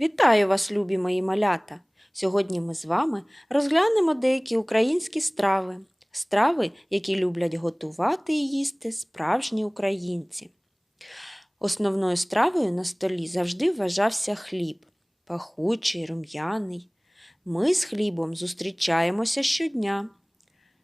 Вітаю вас, любі мої малята! Сьогодні ми з вами розглянемо деякі українські страви, страви, які люблять готувати і їсти справжні українці. Основною стравою на столі завжди вважався хліб, пахучий, рум'яний. Ми з хлібом зустрічаємося щодня.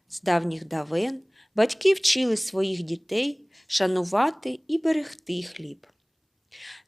З давніх давен батьки вчили своїх дітей шанувати і берегти хліб.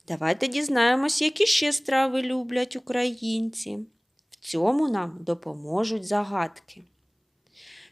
Давайте дізнаємось, які ще страви люблять українці. В цьому нам допоможуть загадки.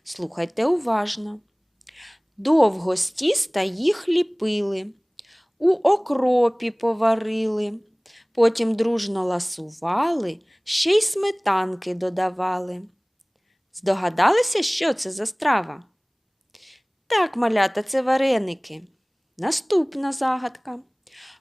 Слухайте уважно. Довго з тіста їх ліпили, у окропі поварили, потім дружно ласували, ще й сметанки додавали. Здогадалися, що це за страва? Так, малята, це вареники. Наступна загадка.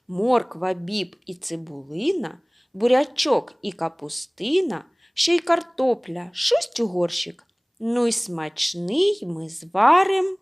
Морква, біб і цибулина, бурячок і капустина, ще й картопля, шусть у горщик. Ну й смачний ми зварим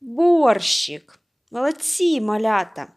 борщик. Молодці, малята!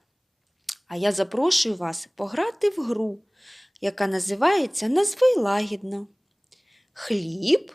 А я запрошую вас пограти в гру, яка називається Назви лагідно. Хліб,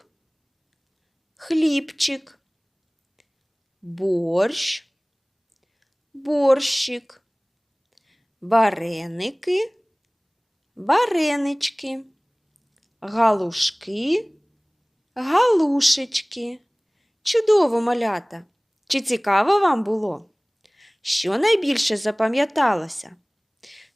хлібчик, борщ, борщик, вареники, варенички, галушки, галушечки. Чудово, малята! Чи цікаво вам було? Що найбільше запам'яталося?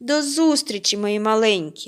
До зустрічі, мої маленькі!